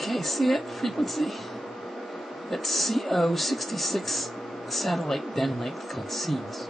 Okay, see it? Frequency. That's CO66 satellite band length called SEEDS.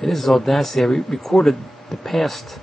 is Audacity. I re- recorded the past,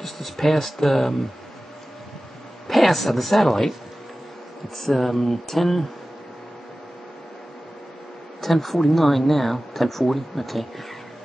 just this past um, pass of the satellite. It's um, 10, 1049 now. 1040, okay.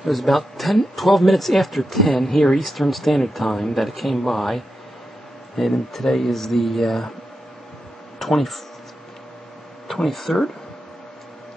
It was about 10, 12 minutes after 10 here Eastern Standard Time that it came by. And today is the uh, 20, 23rd?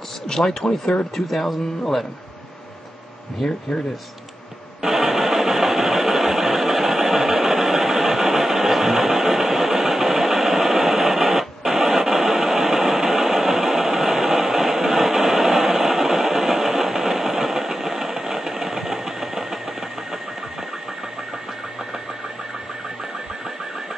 It's July 23rd, 2011. And here, here it is.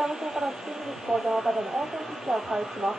ターム表から新宿工の応戦ピッチャーを開始します。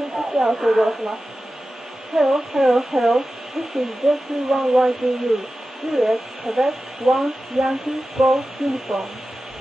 実験を終了します。Hello, hello, hello. This is JQ1YGU. US Quebec 1 Yankee Golf Uniform.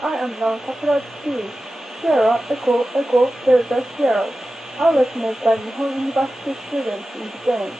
I am on Satellite 2. Sierra Echo Echo Delta Sierra. Our recommended by Nihon University students in Japan.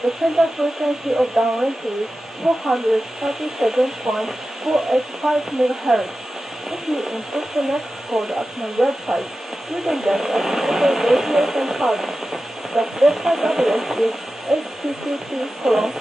The center frequency of downlink is 437.485 MHz. If you input the next code at my website, you can get a special radiation card. The colon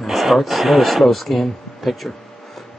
And starts another slow scan picture.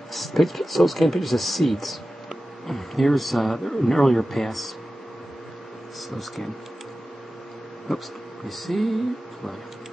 Slow scan pictures of seeds. Here's uh, an earlier pass. Slow scan. Oops. See? Play.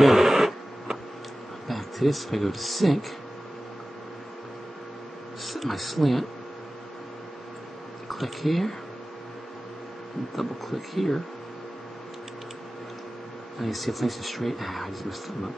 Good. Back to this, if I go to sync, set my slant, click here, double click here. And you see it's nice and straight. Ah, I just messed them up.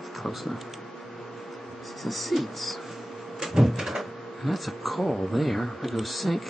It's close enough. See some seats. And that's a call there. I go sync,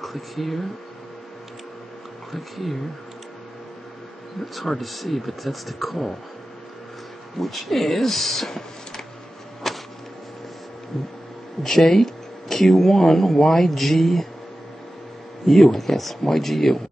click here, click here. It's hard to see, but that's the call, which is JQ1YGU, I guess, YGU.